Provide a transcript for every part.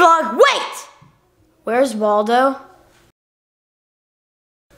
vlog, wait! Where's Waldo?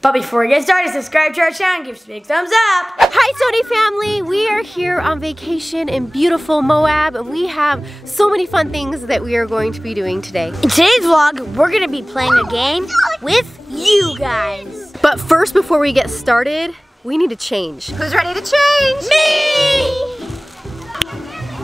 But before we get started, subscribe to our channel and give us a big thumbs up. Hi Sony family, we are here on vacation in beautiful Moab and we have so many fun things that we are going to be doing today. In today's vlog, we're gonna be playing a game with you guys. But first, before we get started, we need to change. Who's ready to change? Me!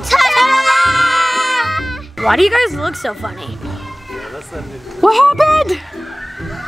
Ta-da! Why do you guys look so funny? What happened?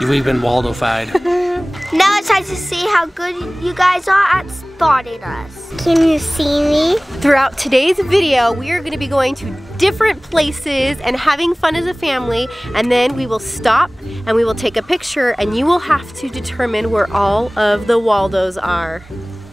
We've been Waldo-fied. Now it's time to see how good you guys are at spotting us. Can you see me? Throughout today's video, we are going to be going to different places and having fun as a family and then we will stop and we will take a picture and you will have to determine where all of the Waldos are.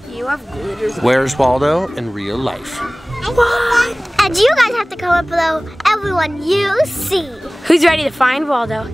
You have glitters. Where's Waldo in real life? What? And you guys have to comment below everyone you see. Who's ready to find Waldo?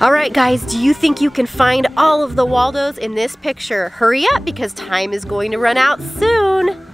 All right, guys, do you think you can find all of the Waldos in this picture? Hurry up because time is going to run out soon.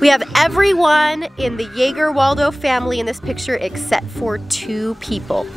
We have everyone in the Yeager Waldo family in this picture except for two people.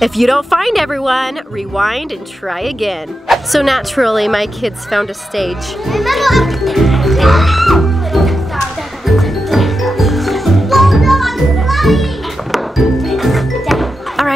If you don't find everyone, rewind and try again. So naturally, my kids found a stage.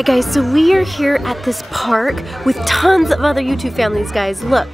Guys, so we are here at this park with tons of other YouTube families guys. Look,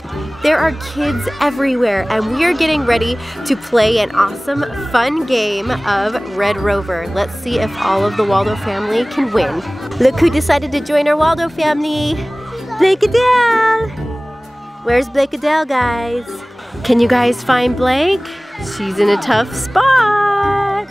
there are kids everywhere and we are getting ready to play an awesome fun game of Red Rover. Let's see if all of the Waldo family can win. Look who decided to join our Waldo family. Blake Adele! Where's Blake Adele guys? Can you guys find Blake? She's in a tough spot.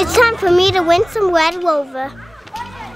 It's time for me to win some Red Rover.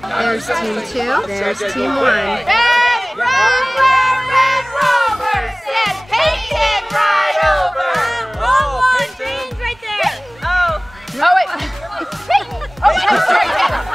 There's team two. There's team one. Red Rover, Red Rover, said painted right over. Oh, one change right there. Oh. Oh, wait. oh, I'm sorry.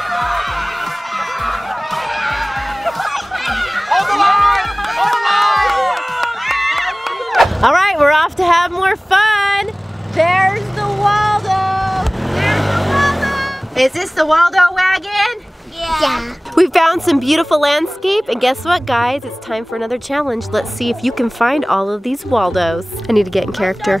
Off to have more fun. There's the Waldo. There's the Waldo. Is this the Waldo wagon? Yeah. We found some beautiful landscape, and guess what, guys? It's time for another challenge. Let's see if you can find all of these Waldos. I need to get in character.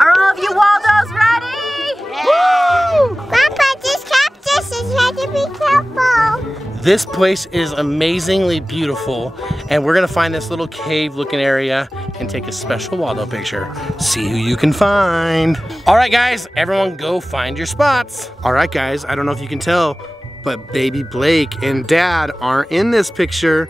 Are all of you Waldos ready? Woo! Grandpa, this cactus is had to be careful. This place is amazingly beautiful, and we're gonna find this little cave looking area and take a special Waldo picture. See who you can find. All right, guys, everyone go find your spots. All right, guys, I don't know if you can tell, but baby Blake and dad aren't in this picture.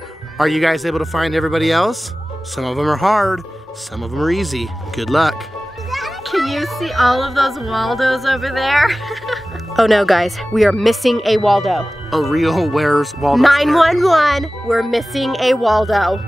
Are you guys able to find everybody else? Some of them are hard, some of them are easy. Good luck. Can you see all of those Waldos over there? oh no, guys, we are missing a Waldo. A real Where's Waldo? 911, we're missing a Waldo.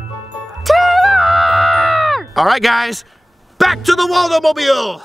Taylor! All right, guys, back to the Waldo Mobile.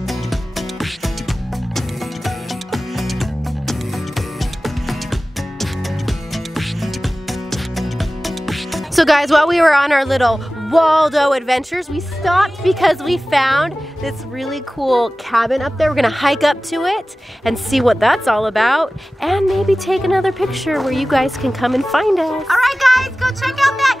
So guys, while we were on our little Waldo adventures, we stopped because we found this really cool cabin up there. We're gonna hike up to it and see what that's all about and maybe take another picture where you guys can come and find us. All right, guys, go check out that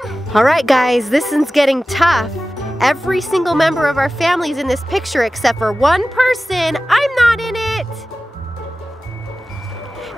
cabin. All right, guys, this one's getting tough. Every single member of our family is in this picture except for one person. I'm not in it.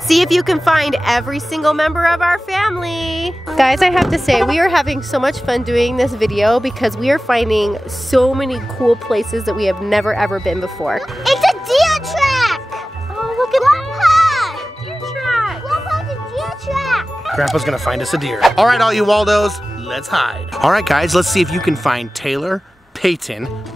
See if you can find every single member of our family. Guys, I have to say, we are having so much fun doing this video because we are finding so many cool places that we have never ever been before. It's a deer track. Oh, look at Grandpa. Deer track. Grandpa, the deer track. Grandpa's gonna find us a deer. All right, all you Waldos, let's hide. All right, guys, let's see if you can find Taylor, Payton,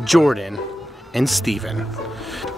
Jordyn, and Stephen.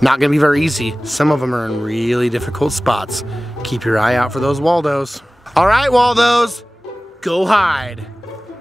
Not gonna be very easy. Some of them are in really difficult spots. Keep your eye out for those Waldos. All right, Waldos, go hide.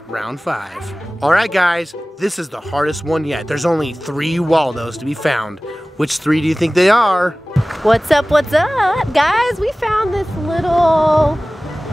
Round five. All right, guys, this is the hardest one yet. There's only three Waldos to be found. Which three do you think they are? What's up, what's up? Guys, we found this little,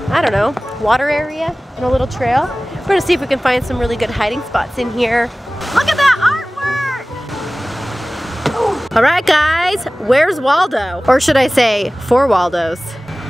I don't know, water area and a little trail. We're gonna see if we can find some really good hiding spots in here. Look at that! All right, guys, where's Waldo? Or should I say, four Waldos?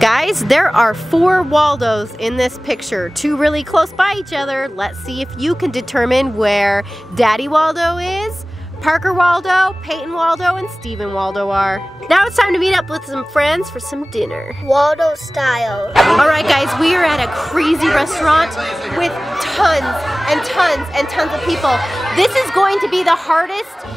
Guys, there are four Waldos in this picture, two really close by each other. Let's see if you can determine where Daddy Waldo is, Parker Waldo, Payton Waldo, and Stephen Waldo are. Now it's time to meet up with some friends for some dinner. Waldo style. All right, guys, we are at a crazy restaurant with tons and tons and tons of people. This is going to be the hardest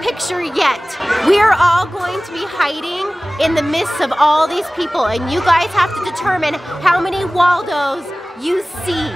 picture yet. We are all going to be hiding in the midst of all these people, and you guys have to determine how many Waldos you see.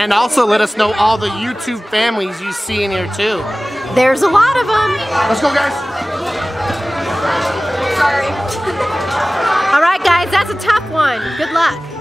And also let us know all the YouTube families you see in here too. There's a lot of them. Let's go, guys. All right, guys, that's a tough one. Good luck.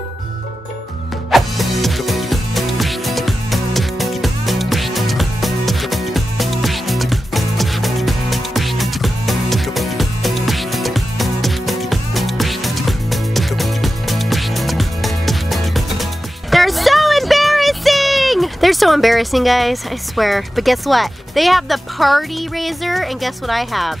Embarrassing! Guys, I swear. But guess what? They have the party razor, and guess what I have?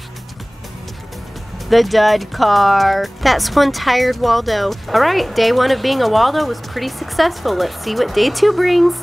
The dud car. That's one tired Waldo. All right, day one of being a Waldo was pretty successful. Let's see what day two brings.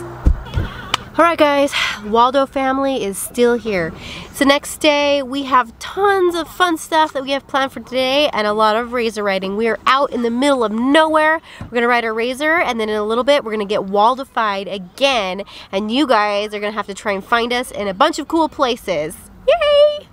All right, guys, Waldo family is still here. The next day. We have tons of fun stuff that we have planned for today and a lot of razor riding. We are out in the middle of nowhere. We're gonna ride our razor and then in a little bit, we're gonna get Waldified again. And you guys are gonna have to try and find us in a bunch of cool places. Yay!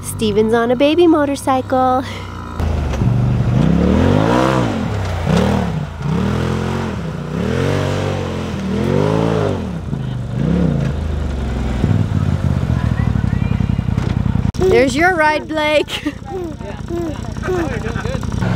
Stephen's on a baby motorcycle. There's your ride, Blake.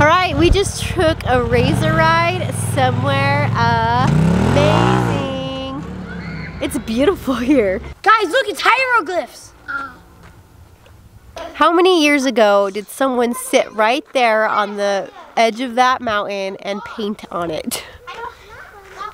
All right, we just took a razor ride somewhere amazing. It's beautiful here. Guys, look, it's hieroglyphs. Oh. How many years ago did someone sit right there on the edge of that mountain and paint on it?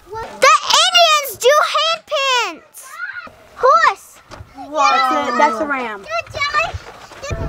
The Indians do handprints. Horse. That's a, that's a ram.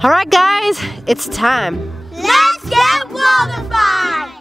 All right, guys, it's time. Let's get Waldified.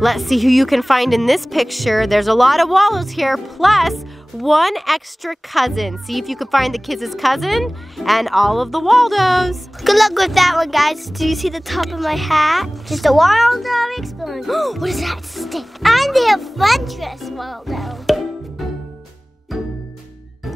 Let's see who you can find in this picture. There's a lot of Waldos here, plus one extra cousin. See if you can find the kids' cousin and all of the Waldos. Good luck with that one, guys. Do you see the top of my hat? Just a Waldo exploring. what is that stick? I'm the adventurous Waldo.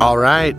All right,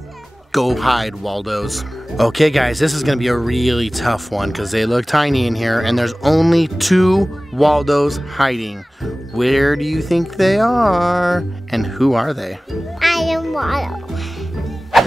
go hide, Waldos. Okay, guys, this is gonna be a really tough one because they look tiny in here, and there's only two Waldos hiding. Where do you think they are? And who are they? I am Waldo.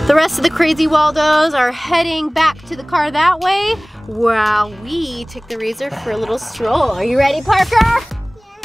The rest of the crazy Waldos are heading back to the car that way while we take the razor for a little stroll. Are you ready, Parker?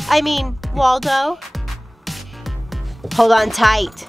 I mean, Waldo. Hold on tight.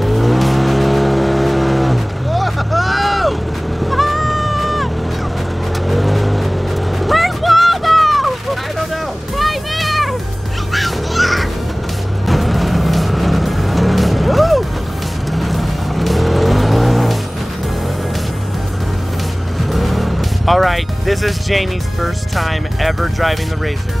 This is Jamie's first time ever driving the Razor.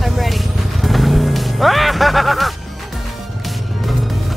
I'm ready.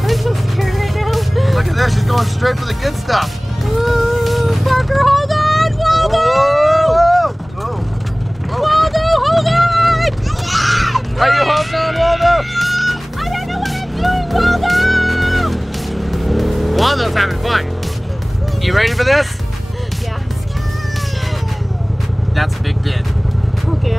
I'm so scared right now. Look at this, she's going straight for the good stuff.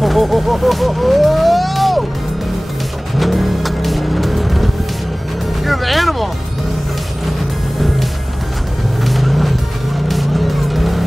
You're an animal.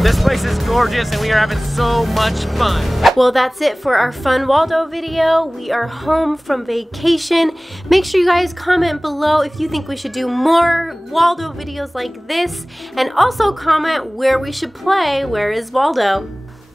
This place is gorgeous and we are having so much fun. Well, that's it for our fun Waldo video. We are home from vacation. Make sure you guys comment below if you think we should do more Waldo videos like this. And also comment where we should play Where is Waldo?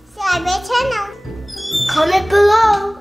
Subscribe my channel. Comment below.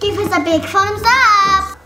Give us a big thumbs up.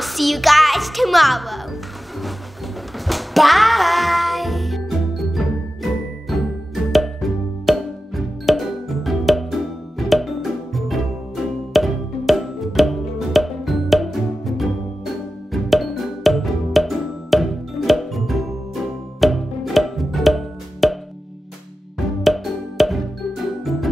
We'll see you guys tomorrow. Bye.